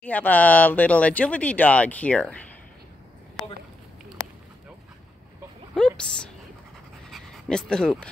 We have a little agility dog here. Oops. Missed the hoop.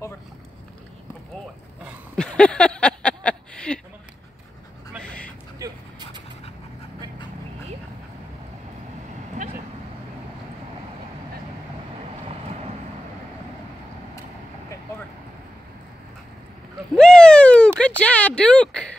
Over. Good boy. Come on. Come on. Do. Okay, over. Woo! Good job, Duke.